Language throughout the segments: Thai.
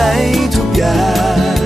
ใจทุกอย่าง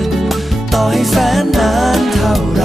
ต่อให้แสนนานเท่าไร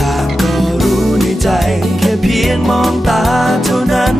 ต่างก็รู้ในใจ แค่เพียงมองตาเท่านั้น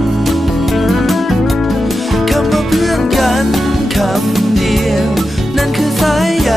คำว่าเพื่อนกันคำเดียว นั่นคือสายใย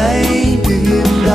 ดื่มด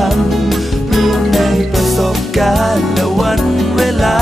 ำรวมในประสบการณ์และวันเวลา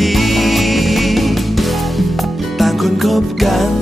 ดีๆ ต่างคนคบกัน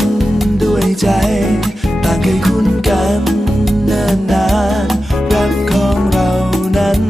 นาน รักของเรานั้น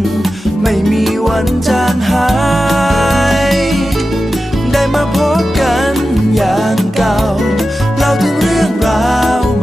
ไม่มีวันจางหาย ได้มาพบกันอย่างเก่า เราถึงเรื่องราวใ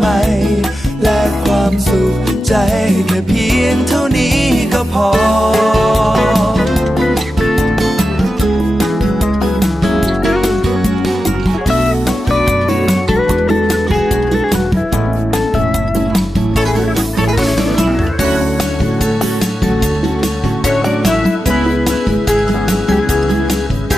หม่ๆ และความสุขใจแค่เพียงเท่านี้ก็พอ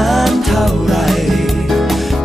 านเท่าไร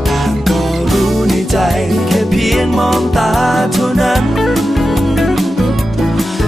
ต่างก็รู้ในใจ แค่เพียงมองตาเท่านั้น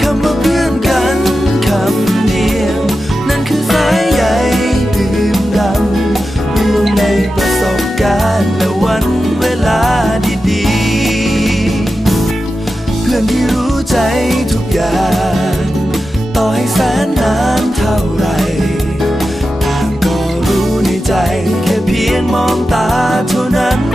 คำว่าเพื่อนกันคำเดียว นั่นคือสายใยดื่มดำรวมในประสบการณ์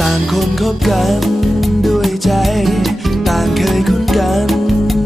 ต่างคนคบกันด้วยใจ ต่างเคยคุ้นกัน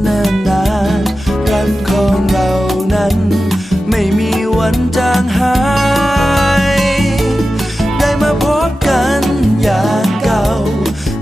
นิ่นนานรักของเรานั้น ไม่มีวันจางหาย ได้มาพบกันอย่างเก่า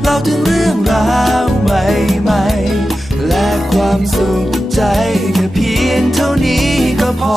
เราถึงเรื่องราวใหม่ๆ และความสุขใจแค่เพียงเท่านี้ก็พอ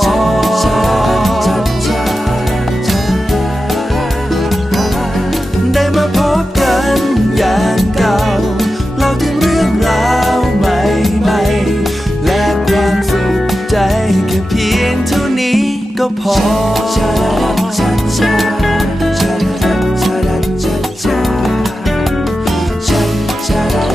The Singapore.